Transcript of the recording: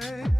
Sunday